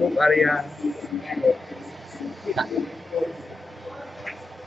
Honguk area Đặt.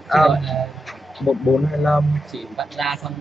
à, Gọi là 1425 chỉ vặn ra xong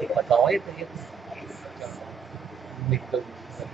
chỉ có tối thôi mình được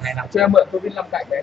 hai năm. Cho em mượn tôi viên năm cạnh đấy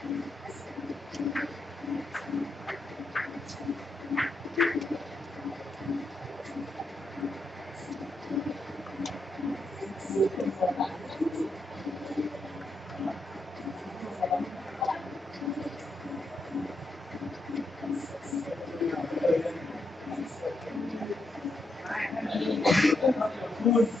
por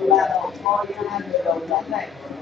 tôi. đầu Số này của tôi.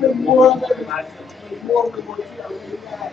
mình mua mình mua 11 triệu như thế này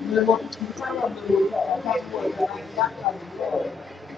11 chính xác là 11 triệu là trăm buổi là anh chắc là đúng rồi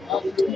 ông chính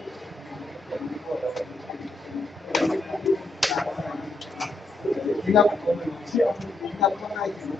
là của mình triệu chính là con này chỉ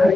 Anh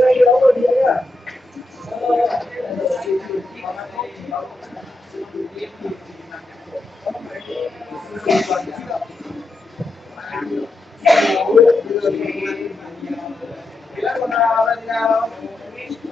ơi, đâu rồi đi ạ?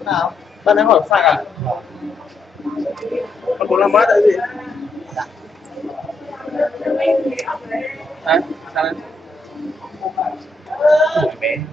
Nào? Bạn đang hỏi phạt à? Con bốn năm mát là gì? Hả? Sao đấy? Bên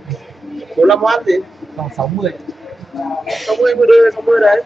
45 gì? Còn 60 60 vừa đưa 60 đấy.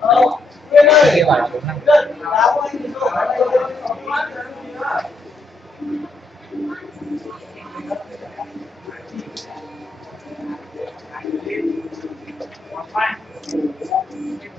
Ờ, Quyên ơi, kia bảo là 45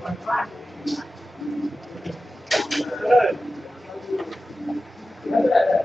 Thank you.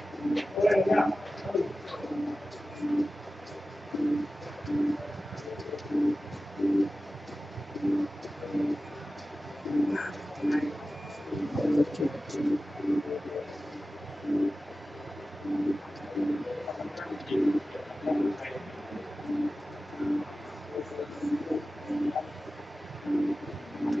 Anh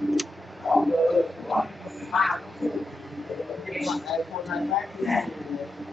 thì rồi, anh ơi, không phát cho nó gì nữa. Cái mặt iPhone 2 Max thì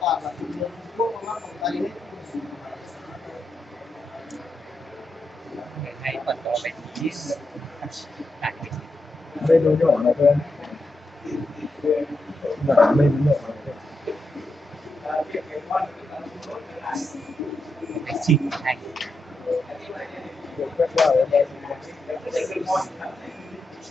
toàn là thương hiệu Trung Quốc nó lắp bằng tay hết.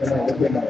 Cái này bên này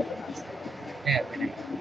đây là bên này không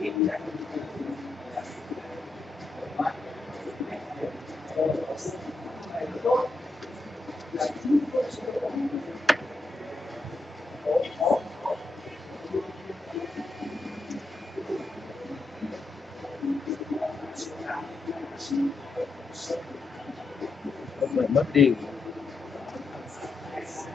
phải mất đi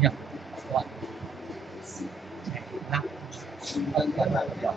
nhầm gọi này lắp vẫn vẫn là nhỏ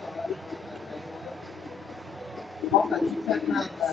Mong là chính xác này là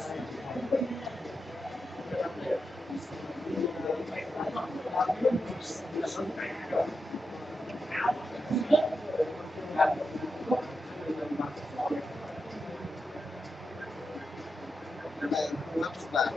cái này không lắp được vào.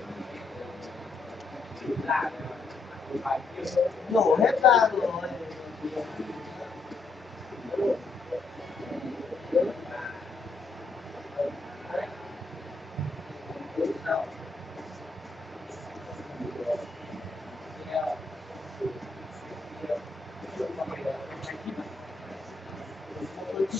Nổ hết ra rồi.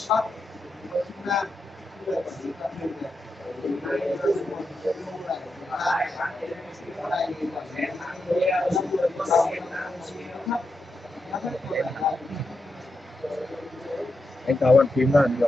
Một đôi chip bắt, như là quản lý này. Này, cái này thì quản lý năm thấp. Nó là anh tháo bàn phím ra anh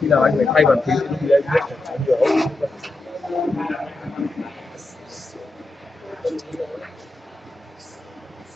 khi nào anh phải thay bàn phím thì anh biết là anh gấu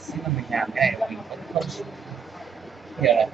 nhưng mà mình làm cái này là mình vẫn không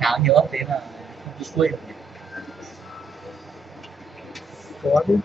giờ nhớ thế là không bị quên có chứ,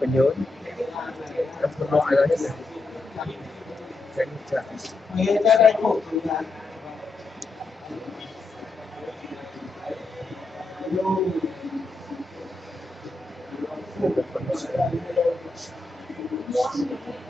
phải nhớ. Đọc phân loại ra hết rồi tránh nghe đây không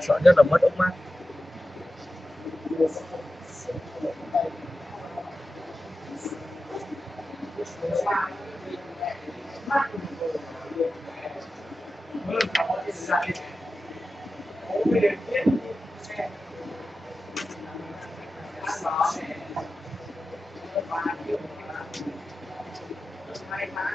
sợ nhất là mất ốc mắt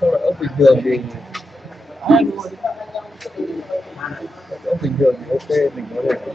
không là ốc bình thường thì hai ốc bình thường thì ok, mình có thể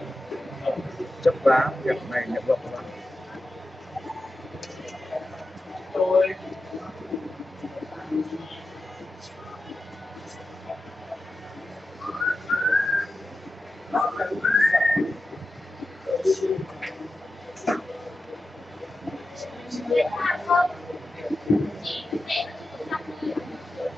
chấp vá việc này nhập lọ vào xem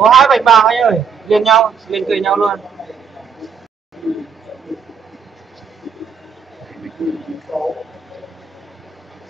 có hai bạch bạc anh ơi. Liền nhau liền cười nhau luôn.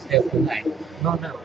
Đều cũng này non nào?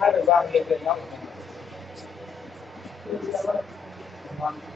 Hai bạch bạc liền cười nhau. Thank you.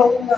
Không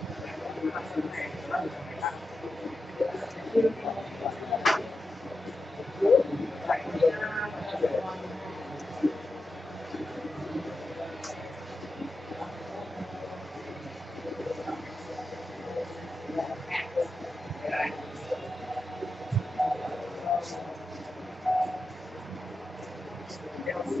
là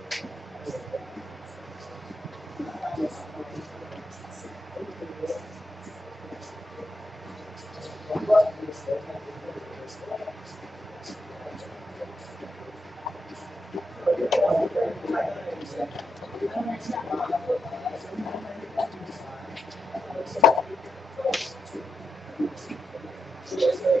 mình thế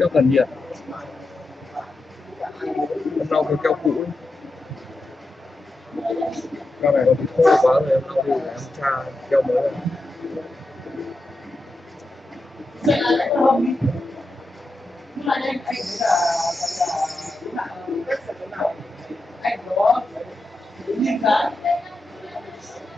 keo cần nhiệt em lau cái keo cũ keo này nó bị khô quá rồi em lau đi để em tra keo mới vào.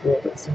Rồi, vệ sinh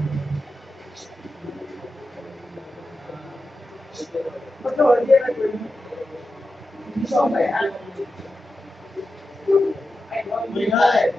mình ơi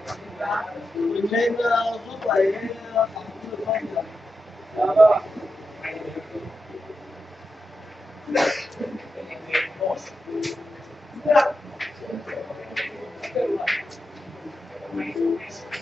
mình lên uh, giúp lấy uh, phóng được không? Được dạ vâng em ơi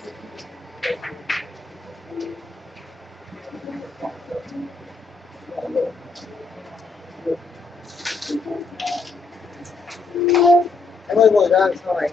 ra sau này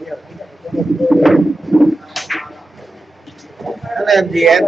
gì em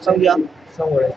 xong chưa? Xong rồi